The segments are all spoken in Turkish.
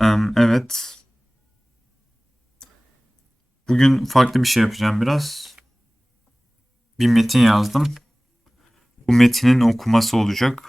Em, Evet. Bugün farklı bir şey yapacağım biraz. Bir metin yazdım. Bu metinin okuması olacak.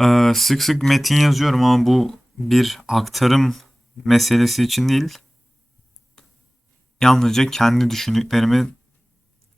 Ee, sık sık metin yazıyorum ama bu bir aktarım meselesi için değil. Yalnızca kendi düşündüklerimi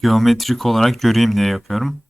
geometrik olarak göreyim diye yapıyorum.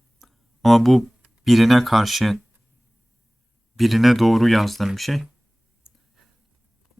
Ama bu birine karşı birine doğru yazdığım bir şey.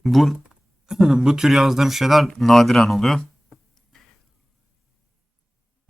Bu bu tür yazdığım şeyler nadiren oluyor.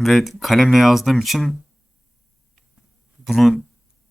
Ve kalemle yazdığım için bunu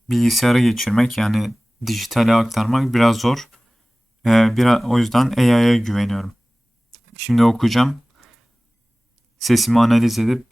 bilgisayara geçirmek yani dijitale aktarmak biraz zor. Ee, biraz, o yüzden AI'ya güveniyorum. Şimdi okuyacağım. Sesimi analiz edip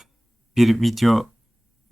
bir video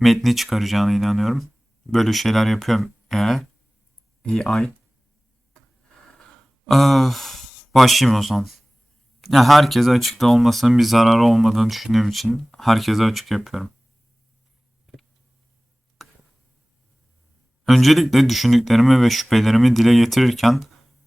metni çıkaracağına inanıyorum. Böyle şeyler yapıyorum AI. AI. Ee, başlayayım o zaman. Ya herkese açıkta olmasının bir zararı olmadığını düşündüğüm için herkese açık yapıyorum. Öncelikle düşündüklerimi ve şüphelerimi dile getirirken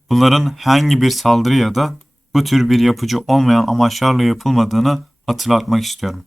bunların herhangi bir saldırı ya da bu tür bir yapıcı olmayan amaçlarla yapılmadığını hatırlatmak istiyorum.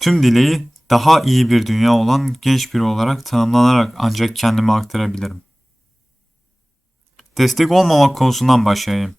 Tüm dileği daha iyi bir dünya olan genç biri olarak tanımlanarak ancak kendime aktarabilirim. Destek olmamak konusundan başlayayım.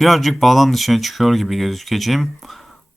Birazcık bağlam dışına çıkıyor gibi gözükeceğim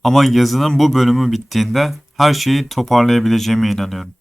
ama yazının bu bölümü bittiğinde her şeyi toparlayabileceğime inanıyorum.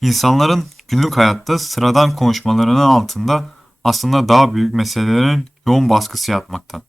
İnsanların günlük hayatta sıradan konuşmalarının altında aslında daha büyük meselelerin yoğun baskısı yatmakta.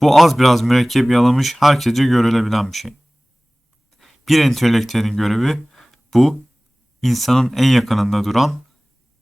Bu az biraz mürekkep yalamış herkese görülebilen bir şey. Bir entelektüelin görevi bu, insanın en yakınında duran,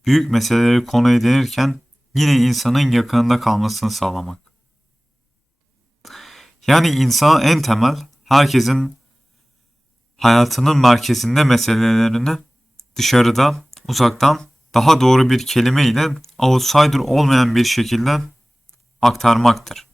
büyük meseleleri konu edinirken yine insanın yakınında kalmasını sağlamak. Yani insana en temel, herkesin hayatının merkezinde meselelerini dışarıda, uzaktan daha doğru bir kelime ile outsider olmayan bir şekilde aktarmaktır.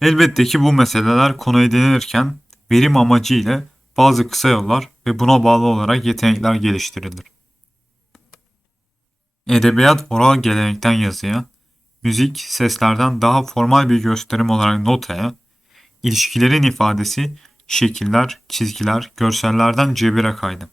Elbette ki bu meseleler konu edinirken verim amacı ile bazı kısa yollar ve buna bağlı olarak yetenekler geliştirilir. Edebiyat oral gelenekten yazıya, müzik seslerden daha formal bir gösterim olarak notaya, ilişkilerin ifadesi şekiller, çizgiler, görsellerden cebire kaydı.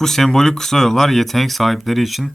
Bu sembolik kısa yollar yetenek sahipleri için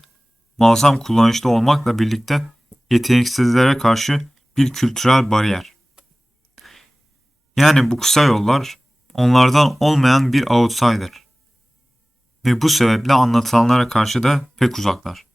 muazzam kullanışlı olmakla birlikte yeteneksizlere karşı bir kültürel bariyer. Yani bu kısa yollar onlardan olmayan bir outsider. Ve bu sebeple anlatılanlara karşı da pek uzaklar.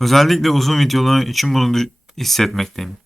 Özellikle uzun videolar için bunu hissetmekteyim.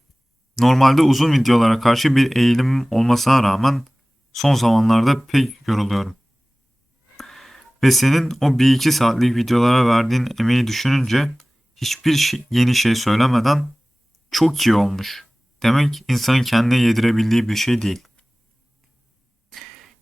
Normalde uzun videolara karşı bir eğilim olmasına rağmen son zamanlarda pek yoruluyorum. Ve senin o bir iki saatlik videolara verdiğin emeği düşününce hiçbir şey, yeni şey söylemeden çok iyi olmuş. Demek insanın kendine yedirebildiği bir şey değil.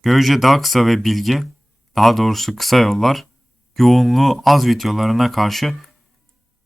Görece daha kısa ve bilgi, daha doğrusu kısa yollar, yoğunluğu az videolarına karşı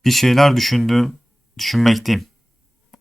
bir şeyler düşündüğüm, düşünmekteyim.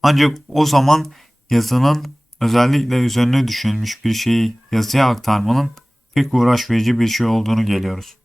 Ancak o zaman yazının özellikle üzerine düşünülmüş bir şeyi yazıya aktarmanın pek uğraş verici bir şey olduğunu geliyoruz.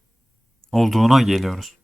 Olduğuna geliyoruz.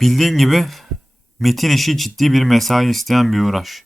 Bildiğin gibi metin işi ciddi bir mesai isteyen bir uğraş.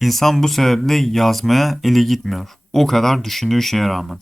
İnsan bu sebeple yazmaya eli gitmiyor. O kadar düşündüğü şeye rağmen.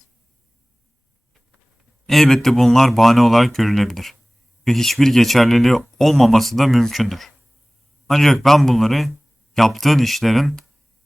Elbette bunlar bahane olarak görülebilir ve hiçbir geçerliliği olmaması da mümkündür. Ancak ben bunları yaptığın işlerin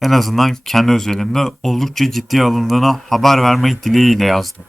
en azından kendi özelinde oldukça ciddi alındığına haber vermek dileğiyle yazdım.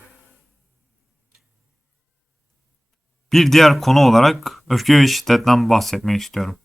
Bir diğer konu olarak öfke ve şiddetten bahsetmek istiyorum.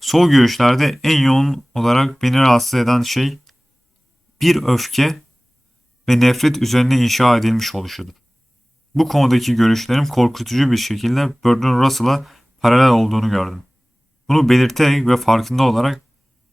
Sol görüşlerde en yoğun olarak beni rahatsız eden şey bir öfke ve nefret üzerine inşa edilmiş oluşudur. Bu konudaki görüşlerim korkutucu bir şekilde Bertrand Russell'a paralel olduğunu gördüm. Bunu belirterek ve farkında olarak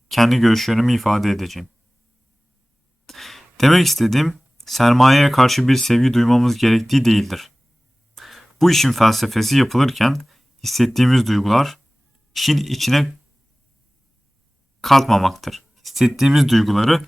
kendi görüşlerimi ifade edeceğim. Demek istediğim sermayeye karşı bir sevgi duymamız gerektiği değildir. Bu işin felsefesi yapılırken hissettiğimiz duygular işin içine katmamaktır. Hissettiğimiz duyguları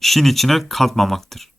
işin içine katmamaktır.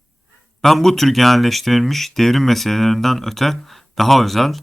Ben bu tür genelleştirilmiş devrim meselelerinden öte daha özel,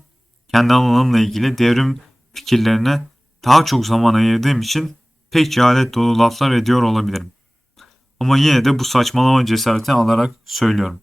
kendi alanımla ilgili devrim fikirlerine daha çok zaman ayırdığım için pek cehalet dolu laflar ediyor olabilirim. Ama yine de bu saçmalama cesaretini alarak söylüyorum.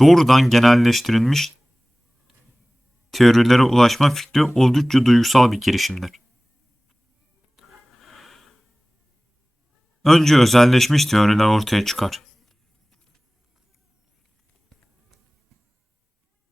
Doğrudan genelleştirilmiş teorilere ulaşma fikri oldukça duygusal bir girişimdir. Önce özelleşmiş teoriler ortaya çıkar.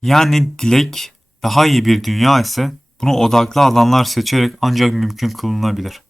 Yani dilek daha iyi bir dünya ise bunu odaklı alanlar seçerek ancak mümkün kılınabilir.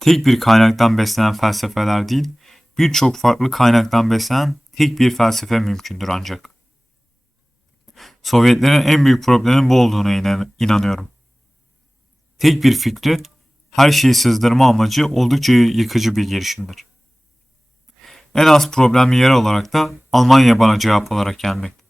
Tek bir kaynaktan beslenen felsefeler değil, birçok farklı kaynaktan beslenen tek bir felsefe mümkündür ancak. Sovyetlerin en büyük problemi bu olduğuna inan- inanıyorum. Tek bir fikri her şeyi sızdırma amacı oldukça yıkıcı bir girişimdir. En az problemli yer olarak da Almanya bana cevap olarak gelmekte.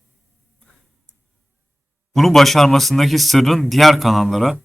Bunu başarmasındaki sırrın diğer kanallara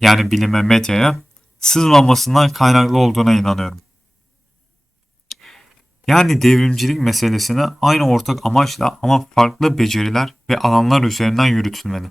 yani bilime, medyaya sızmamasından kaynaklı olduğuna inanıyorum. Yani devrimcilik meselesine aynı ortak amaçla ama farklı beceriler ve alanlar üzerinden yürütülmeli.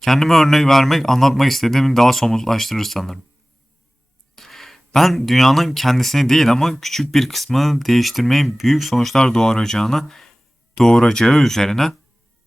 Kendime örnek vermek, anlatmak istediğimi daha somutlaştırır sanırım. Ben dünyanın kendisini değil ama küçük bir kısmını değiştirmeyin büyük sonuçlar doğuracağını doğuracağı üzerine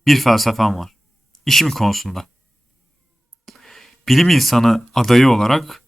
bir felsefem var. İşim konusunda. Bilim insanı adayı olarak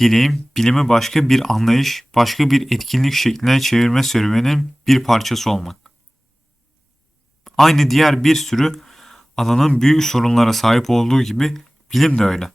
dileğim bilimi başka bir anlayış, başka bir etkinlik şekline çevirme serüvenin bir parçası olmak. Aynı diğer bir sürü alanın büyük sorunlara sahip olduğu gibi bilim de öyle.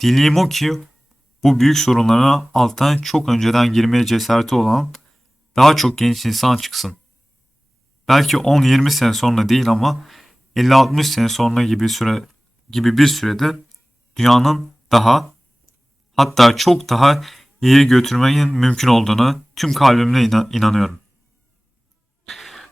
Dileğim o ki bu büyük sorunlara alttan çok önceden girmeye cesareti olan daha çok genç insan çıksın. Belki 10-20 sene sonra değil ama 50-60 sene sonra gibi süre gibi bir sürede dünyanın daha hatta çok daha iyi götürmenin mümkün olduğunu tüm kalbimle inan- inanıyorum.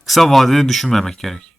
Kısa vadede düşünmemek gerek.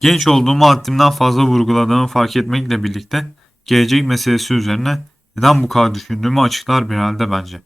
Genç olduğumu haddimden fazla vurguladığımı fark etmekle birlikte gelecek meselesi üzerine neden bu kadar düşündüğümü açıklar bir halde bence.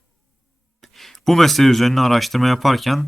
Bu mesele üzerine araştırma yaparken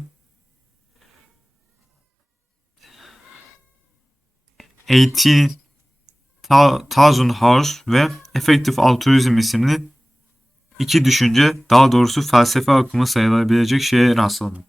A.T. Thousand Hours ve Effective Altruism isimli iki düşünce, daha doğrusu felsefe akımı sayılabilecek şeye rastladım.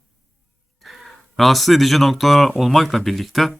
Rahatsız edici noktalar olmakla birlikte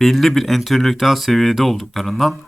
belli bir entelektüel seviyede olduklarından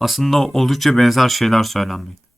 aslında oldukça benzer şeyler söylenmekte.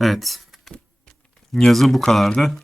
Evet. Yazı bu kadardı.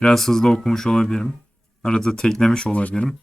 Biraz hızlı okumuş olabilirim. Arada teklemiş olabilirim.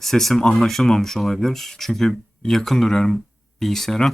Sesim anlaşılmamış olabilir. Çünkü yakın duruyorum bilgisayara.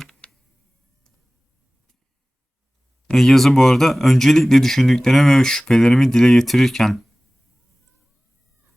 E, yazı bu arada öncelikle düşündüklerimi ve şüphelerimi dile getirirken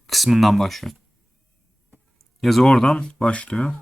kısmından başlıyor. Yazı oradan başlıyor.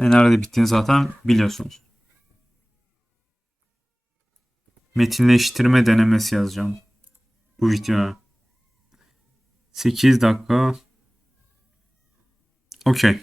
Ve nerede bittiğini zaten biliyorsunuz. Metinleştirme denemesi yazacağım. Bu videoya. 8 dakika. Okey.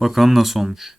Bakalım nasıl olmuş.